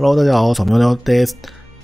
Hello，大家好，草喵喵 Days。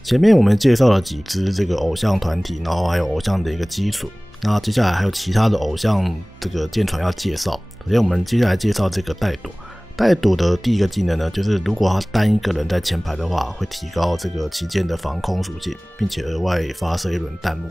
前面我们介绍了几支这个偶像团体，然后还有偶像的一个基础。那接下来还有其他的偶像这个舰船要介绍。首先，我们接下来介绍这个带朵。带朵的第一个技能呢，就是如果他单一个人在前排的话，会提高这个旗舰的防空属性，并且额外发射一轮弹幕。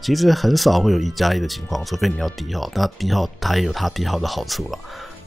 其实很少会有一加一的情况，除非你要低号。那低号它也有它低号的好处了。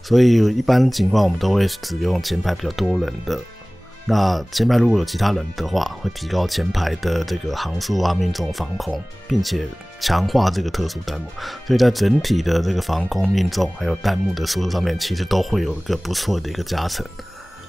所以一般情况我们都会使用前排比较多人的。那前排如果有其他人的话，会提高前排的这个航速啊、命中、防空，并且强化这个特殊弹幕。所以在整体的这个防空、命中还有弹幕的输出上面，其实都会有一个不错的一个加成。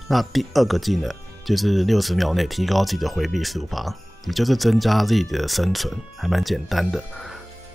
那第二个技能就是六十秒内提高自己的回避十五趴，也就是增加自己的生存，还蛮简单的。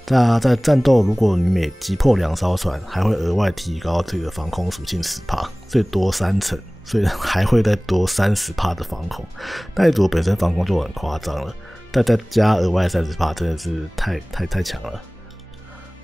那在战斗，如果你每击破两艘船，还会额外提高这个防空属性十帕，最多三层，所以还会再多三十帕的防空。带组本身防空就很夸张了，但再加额外三十帕，真的是太太太强了。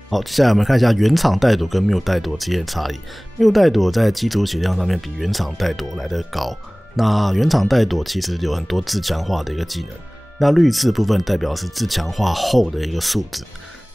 好，接下来我们看一下原厂带朵跟缪带朵之间的差异。缪带朵在基础血量上面比原厂带朵来得高。那原厂带朵其实有很多自强化的一个技能，那绿字部分代表是自强化后的一个数值。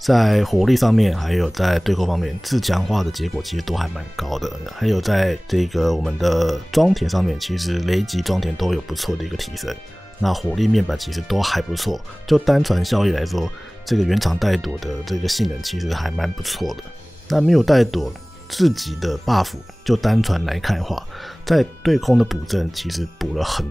在火力上面，还有在对空方面，自强化的结果其实都还蛮高的。还有在这个我们的装填上面，其实雷击装填都有不错的一个提升。那火力面板其实都还不错。就单传效益来说，这个原厂带朵的这个性能其实还蛮不错的。那没有带朵自己的 buff，就单传来看的话，在对空的补正其实补了很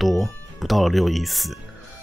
多，补到了六一四。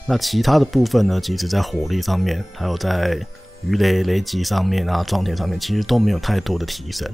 那其他的部分呢，其实在火力上面，还有在鱼雷雷击上面啊，装填上面其实都没有太多的提升。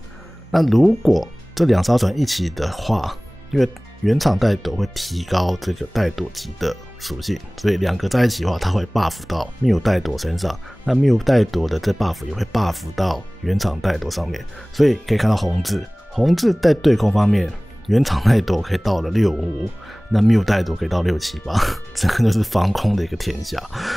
那如果这两艘船一起的话，因为原厂带朵会提高这个带朵级的属性，所以两个在一起的话，它会 buff 到缪带朵身上。那缪带朵的这 buff 也会 buff 到原厂带朵上面。所以可以看到红字，红字在对空方面，原厂带朵可以到了六五。那缪带朵可以到六七八，整个就是防空的一个天下。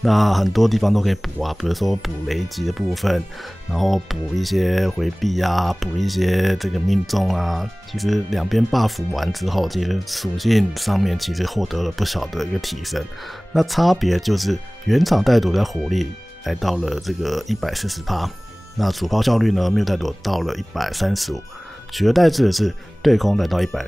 那很多地方都可以补啊，比如说补雷击的部分，然后补一些回避啊，补一些这个命中啊。其实两边 buff 完之后，其实属性上面其实获得了不小的一个提升。那差别就是原厂带朵的火力来到了这个一百四十帕，那主炮效率呢，缪带朵到了一百三十五，取而代之的是对空来到一百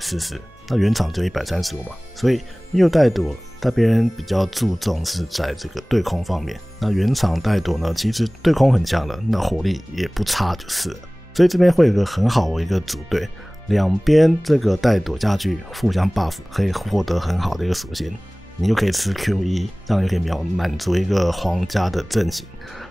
四十。那原厂就一百三十五嘛，所以右带朵那边比较注重是在这个对空方面。那原厂带朵呢，其实对空很强的，那火力也不差就是了。所以这边会有个很好的一个组队，两边这个带朵下去互相 buff，可以获得很好的一个属性。你又可以吃 Q 一，这样就可以秒满足一个皇家的阵型，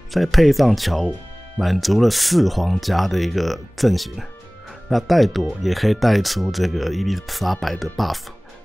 再配上乔五，满足了四皇家的一个阵型。那带朵也可以带出这个伊丽莎白的 buff，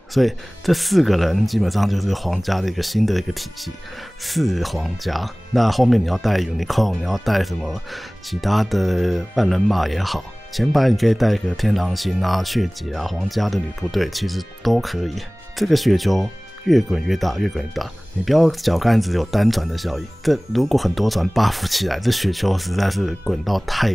所以这四个人基本上就是皇家的一个新的一个体系，四皇家。那后面你要带 unicorn，你要带什么其他的半人马也好，前排你可以带一个天狼星啊、血姐啊、皇家的女部队，其实都可以。这个雪球。越滚越大，越滚越大。你不要小看只有单船的效益，这如果很多船 buff 起来，这雪球实在是滚到太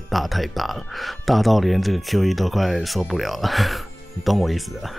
大太大了，大到连这个 Q E 都快受不了了。你懂我意思啊？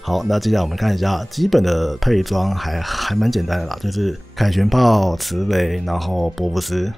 好，那接下来我们看一下基本的配装，还还蛮简单的啦，就是凯旋炮、磁雷，然后波布斯。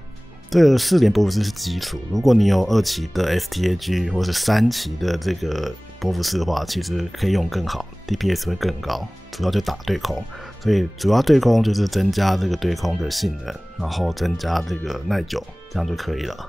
这个四连波布斯是基础，如果你有二期的 S T A G 或是三期的这个波伏斯的话，其实可以用更好，D P S 会更高。主要就打对空，所以主要对空就是增加这个对空的性能，然后增加这个耐久，这样就可以了。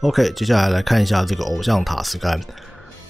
OK，接下来来看一下这个偶像塔斯干。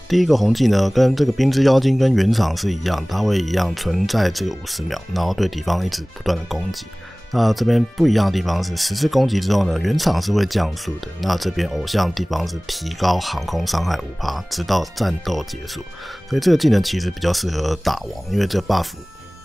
第一个红技呢，跟这个冰之妖精跟原厂是一样，它会一样存在这个五十秒，然后对敌方一直不断的攻击。那这边不一样的地方是，十次攻击之后呢，原厂是会降速的。那这边偶像地方是提高航空伤害五趴，直到战斗结束。所以这个技能其实比较适合打王，因为这 buff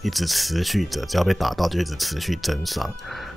一直持续着，只要被打到就一直持续增伤。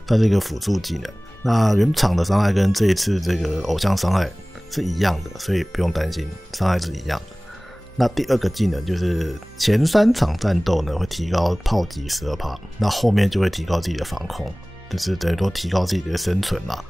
它是一个辅助技能。那原厂的伤害跟这一次这个偶像伤害是一样的，所以不用担心，伤害是一样的。那第二个技能就是前三场战斗呢会提高炮击十二帕，那后面就会提高自己的防空，就是等于说提高自己的生存啦。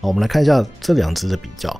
好，我们来看一下这两只的比较。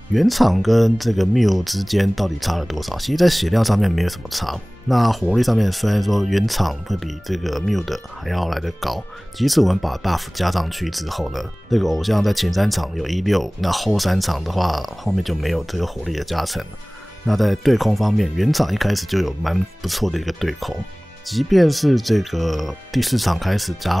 原厂跟这个 Miu 之间到底差了多少？其实，在血量上面没有什么差。那火力上面虽然说原厂会比这个 Miu 的还要来得高，即使我们把 buff 加上去之后呢，这个偶像在前三场有一六，那后三场的话，后面就没有这个火力的加成了。那在对空方面，原厂一开始就有蛮不错的一个对空。即便是这个第四场开始加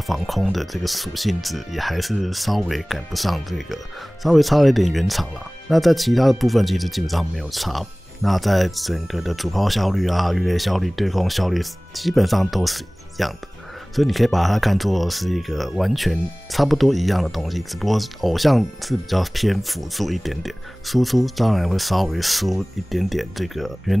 防空的这个属性值，也还是稍微赶不上这个，稍微差了一点原厂了。那在其他的部分，其实基本上没有差。那在整个的主炮效率啊、鱼雷效率、对空效率，基本上都是一样的。所以你可以把它看作是一个完全差不多一样的东西，只不过偶像是比较偏辅助一点点，输出当然会稍微输一点点这个原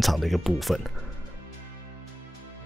厂的一个部分。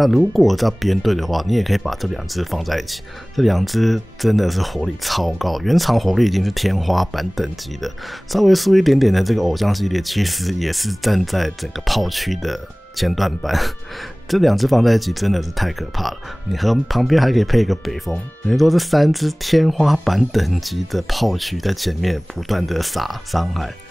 那如果在编队的话，你也可以把这两只放在一起。这两只真的是火力超高，原厂火力已经是天花板等级的。稍微输一点点的这个偶像系列，其实也是站在整个炮区的前段班。这两只放在一起真的是太可怕了。你和旁边还可以配一个北风，等于说这三只天花板等级的炮区在前面不断的撒伤害。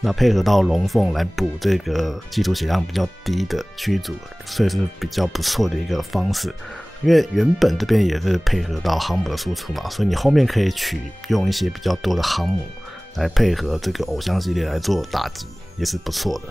那配合到龙凤来补这个基础血量比较低的驱逐，所以是比较不错的一个方式。因为原本这边也是配合到航母的输出嘛，所以你后面可以取用一些比较多的航母来配合这个偶像系列来做打击，也是不错的。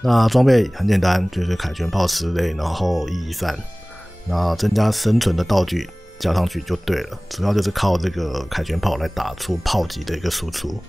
那装备很简单，就是凯旋炮十类，然后一一三，那增加生存的道具加上去就对了。主要就是靠这个凯旋炮来打出炮击的一个输出。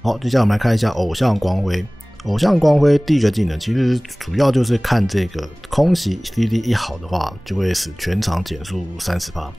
好，接下来我们来看一下偶像光辉。偶像光辉第一个技能其实主要就是看这个空袭 CD 一好的话，就会使全场减速三十趴。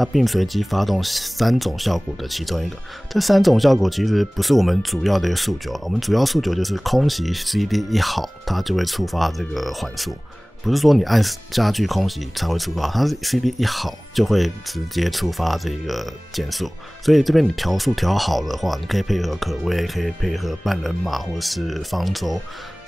那并随机发动三种效果的其中一个。这三种效果其实不是我们主要的一个诉求，我们主要诉求就是空袭 CD 一好，它就会触发这个缓速。不是说你按加剧空袭才会触发，它是 CD 一好就会直接触发这个减速，所以这边你调速调好的话，你可以配合可威，可以配合半人马或是方舟，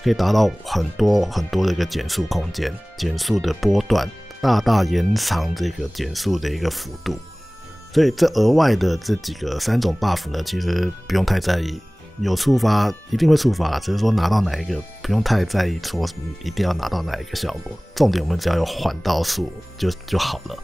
可以达到很多很多的一个减速空间，减速的波段大大延长这个减速的一个幅度，所以这额外的这几个三种 buff 呢，其实不用太在意。有触发一定会触发，只是说拿到哪一个不用太在意，说一定要拿到哪一个效果。重点我们只要有缓道数就就好了。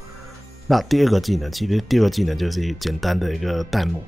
那第二个技能，其实第二个技能就是简单的一个弹幕，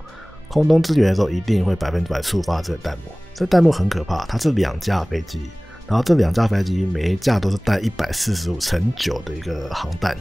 空中支援的时候一定会百分之百触发这个弹幕。这弹幕很可怕，它是两架飞机，然后这两架飞机每一架都是带一百四十五乘九的一个航弹。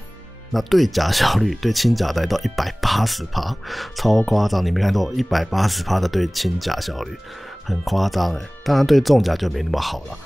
那对甲效率对轻甲来到一百八十趴，超夸张！你没看到一百八十趴的对轻甲效率，很夸张哎。当然对重甲就没那么好了。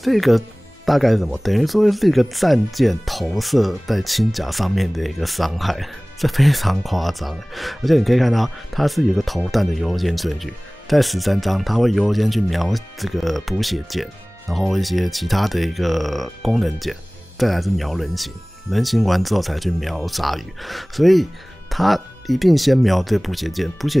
这个大概是什么？等于说是一个战舰投射在轻甲上面的一个伤害，这非常夸张。而且你可以看到，它是有个投弹的优先顺序，在十三章它会优先去瞄这个补血舰，然后一些其他的一个功能键，再来是瞄人形。人形完之后才去瞄鲨鱼，所以他一定先瞄这补血剑。补血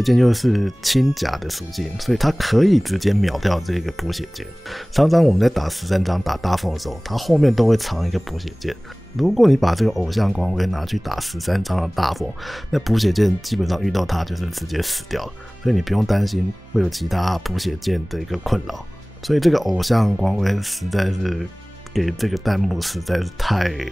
剑就是轻甲的属性，所以他可以直接秒掉这个补血剑。常常我们在打十三张打大凤的时候，他后面都会藏一个补血剑。如果你把这个偶像光辉拿去打十三张的大凤，那补血剑基本上遇到他就是直接死掉了，所以你不用担心会有其他补血剑的一个困扰。所以这个偶像光辉实在是。给这个弹幕实在是太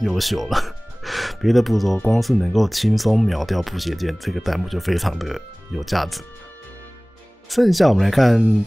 优秀了，别的不说，光是能够轻松秒掉补血剑，这个弹幕就非常的有价值。剩下我们来看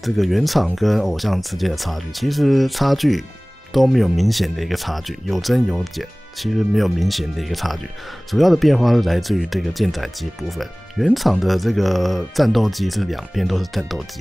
这个原厂跟偶像之间的差距，其实差距都没有明显的一个差距，有增有减，其实没有明显的一个差距。主要的变化是来自于这个舰载机部分，原厂的这个战斗机是两边都是战斗机，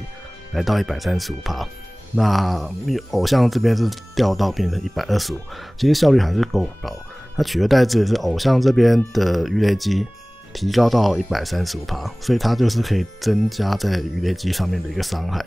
来到一百三十五帕。那偶像这边是掉到变成一百二十五，其实效率还是够高。它取而代之的是偶像这边的鱼雷机提高到一百三十五帕，所以它就是可以增加在鱼雷机上面的一个伤害。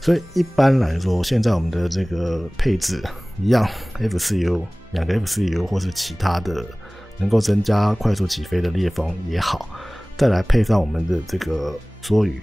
所以一般来说，现在我们的这个配置一样，F 四 U 两个 F 四 U 或是其他的能够增加快速起飞的裂缝也好，再来配上我们的这个梭鱼。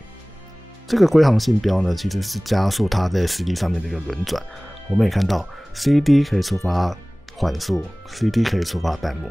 这个归航性标呢，其实是加速它在 CD 上面的一个轮转。我们也看到，CD 可以触发缓速，CD 可以触发弹幕，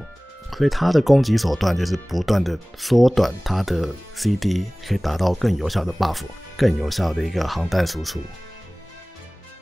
所以它的攻击手段就是不断的缩短它的 CD，可以达到更有效的 buff，更有效的一个航弹输出。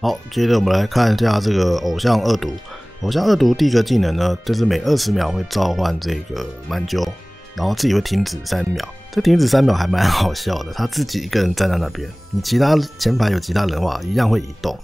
好，接着我们来看一下这个偶像恶毒。偶像恶毒第一个技能呢，就是每二十秒会召唤这个蛮鸠，然后自己会停止三秒。这停止三秒还蛮好笑的，他自己一个人站在那边，你其他前排有其他人的话，一样会移动，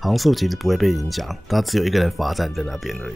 航速其实不会被影响，他只有一个人罚站在那边而已。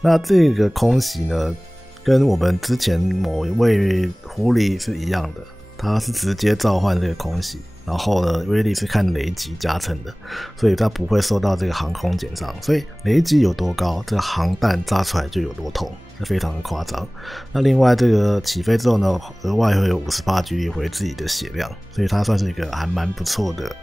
那这个空袭呢，跟我们之前某一位狐狸是一样的，他是直接召唤这个空袭。然后呢，威力是看雷击加成的，所以它不会受到这个航空减伤。所以雷击有多高，这个航弹炸出来就有多痛，是非常的夸张。那另外这个起飞之后呢，额外会有五十八 G 回自己的血量，所以它算是一个还蛮不错的，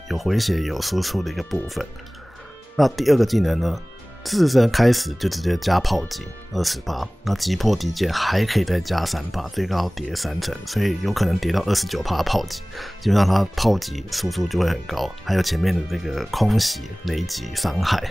有回血有输出的一个部分。那第二个技能呢？自身开始就直接加炮击二十八，那击破敌舰还可以再加三帕，最高叠三层，所以有可能叠到二十九帕炮击，基本上它炮击输出就会很高。还有前面的这个空袭雷击伤害，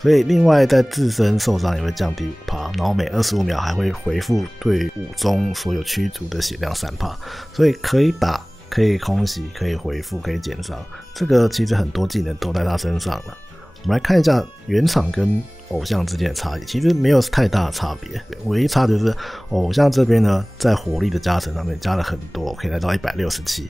所以另外在自身受伤也会降低五帕，然后每二十五秒还会回复对武中所有驱逐的血量三帕，所以可以打，可以空袭，可以回复，可以减伤。这个其实很多技能都在他身上了。我们来看一下原厂跟偶像之间的差异，其实没有太大的差别，唯一差就是偶像这边呢，在火力的加成上面加了很多，可以来到一百六十七，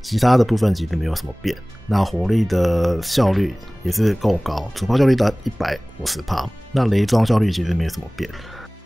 其他的部分其实没有什么变。那火力的效率也是够高，主炮效率达一百五十帕，那雷装效率其实没有什么变。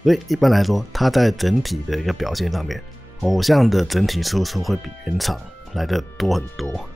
所以一般来说，它在整体的一个表现上面，偶像的整体输出会比原厂来的多很多。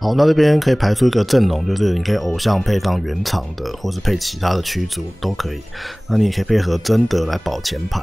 好，那这边可以排出一个阵容，就是你可以偶像配上原厂的，或是配其他的驱逐都可以。那你也可以配合真德来保前排。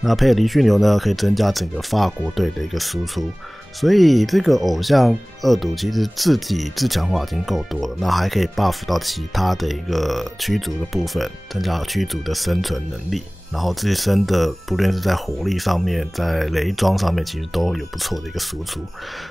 那配离训流呢，可以增加整个法国队的一个输出。所以这个偶像二毒其实自己自强化已经够多了，那还可以 buff 到其他的一个驱逐的部分，增加驱逐的生存能力。然后自身的不论是在火力上面，在雷装上面，其实都有不错的一个输出。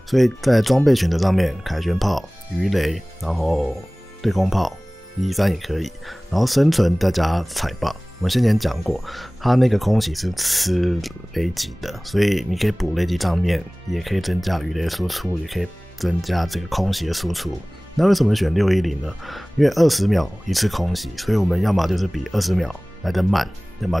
所以在装备选择上面，凯旋炮、鱼雷，然后对空炮一三也可以。然后生存再加彩棒，我们先前讲过，它那个空袭是吃雷击的，所以你可以补雷击账面，也可以增加鱼雷输出，也可以增加这个空袭的输出。那为什么选六一零呢？因为二十秒一次空袭，所以我们要么就是比二十秒来的慢。要么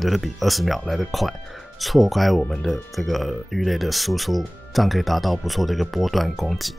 就是比二十秒来得快，错开我们的这个鱼雷的输出，这样可以达到不错的一个波段攻击。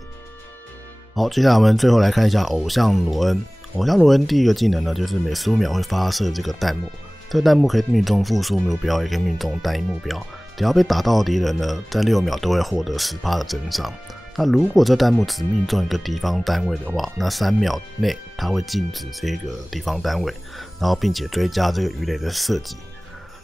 好，接下来我们最后来看一下偶像罗恩。偶像罗恩第一个技能呢，就是每十五秒会发射这个弹幕，这个弹幕可以命中复数目标，也可以命中单一目标。只要被打到敌人呢，在六秒都会获得十趴的增伤。那如果这弹幕只命中一个敌方单位的话，那三秒内它会禁止这个敌方单位，然后并且追加这个鱼雷的射击。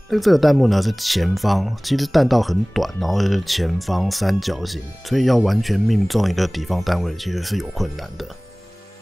那这个弹幕呢是前方，其实弹道很短，然后是前方三角形，所以要完全命中一个敌方单位其实是有困难的。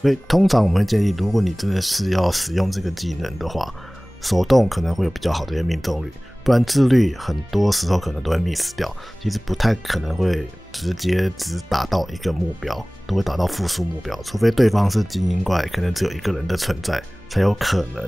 所以通常我们会建议，如果你真的是要使用这个技能的话，手动可能会有比较好的一个命中率，不然自律很多时候可能都会 miss 掉。其实不太可能会直接只达到一个目标，都会达到复数目标，除非对方是精英怪，可能只有一个人的存在，才有可能。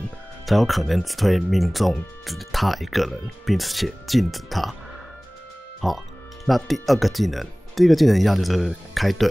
才有可能只会命中只他一个人，并且禁止他。好，那第二个技能，第一个技能一样就是开盾，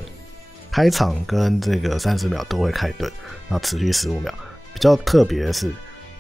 开场跟这个三十秒都会开盾，那持续十五秒。比较特别的是，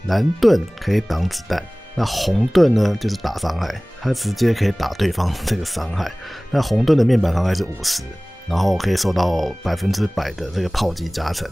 蓝盾可以挡子弹，那红盾呢就是打伤害，它直接可以打对方这个伤害。那红盾的面板伤害是五十，然后可以受到百分之百的这个炮击加成。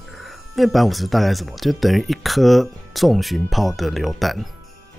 面板五十大概什么？就等于一颗重巡炮的榴弹，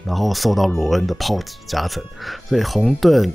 然后受到罗恩的炮击加成，所以红盾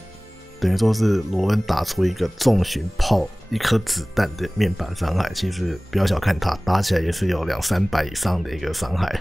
等于说是罗恩打出一个重巡炮一颗子弹的面板伤害。其实不要小看它，打起来也是有两三百以上的一个伤害。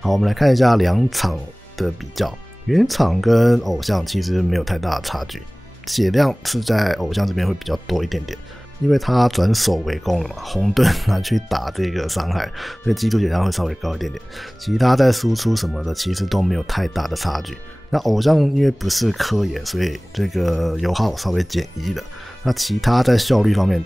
好，我们来看一下两场的比较，原厂跟偶像其实没有太大的差距，血量是在偶像这边会比较多一点点。因为他转守为攻了嘛，红盾拿去打这个伤害，所以基础血量会稍微高一点点。其他在输出什么的，其实都没有太大的差距。那偶像因为不是科研，所以这个油耗稍微减一了。那其他在效率方面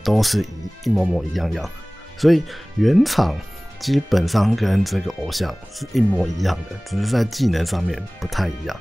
都是一一模模一样样。所以原厂基本上跟这个偶像是一模一样的，只是在技能上面不太一样。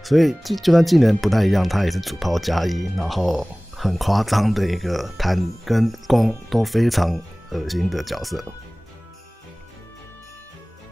所以就就算技能不太一样，他也是主炮加一，然后很夸张的一个弹跟攻都非常恶心的角色。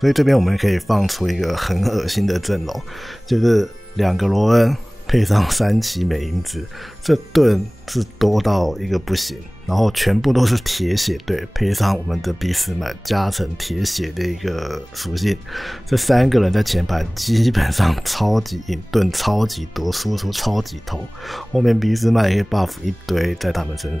所以这边我们可以放出一个很恶心的阵容，就是两个罗恩配上三奇美因子，这盾是多到一个不行。然后全部都是铁血队，配上我们的俾斯麦加成铁血的一个属性，这三个人在前排基本上超级隐盾超级多，输出超级痛。后面俾斯麦也 buff 一堆在他们身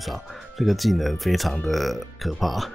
上，这个技能非常的可怕。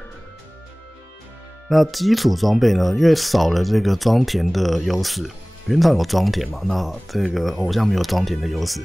那基础装备呢？因为少了这个装填的优势，原厂有装填嘛，那这个偶像没有装填的优势。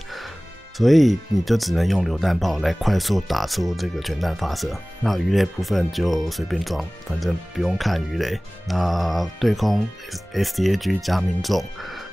所以你就只能用榴弹炮来快速打出这个全弹发射，那鱼雷部分就随便装，反正不用看鱼雷。那对空 S D A G 加命中，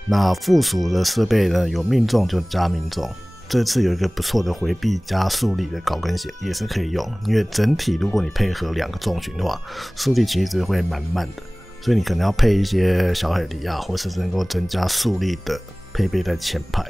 那附属的设备呢有命中就加命中。这次有一个不错的回避加速力的高跟鞋也是可以用，因为整体如果你配合两个重巡的话，速力其实会蛮慢的，所以你可能要配一些小海狸啊，或是能够增加速力的配备在前排。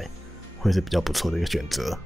会是比较不错的一个选择。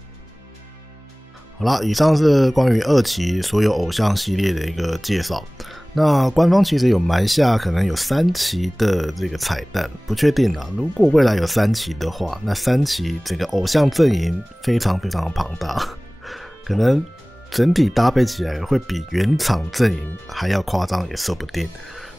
好了，以上是关于二期所有偶像系列的一个介绍。那官方其实有埋下可能有三期的这个彩蛋，不确定啊。如果未来有三期的话，那三期整个偶像阵营非常非常的庞大，可能整体搭配起来会比原厂阵营还要夸张，也说不定。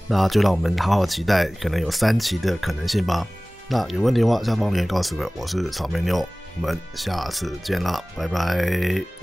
那就让我们好好期待，可能有三期的可能性吧。那有问题的话，下方留言告诉我。我是草莓妞，我们下次见啦，拜拜。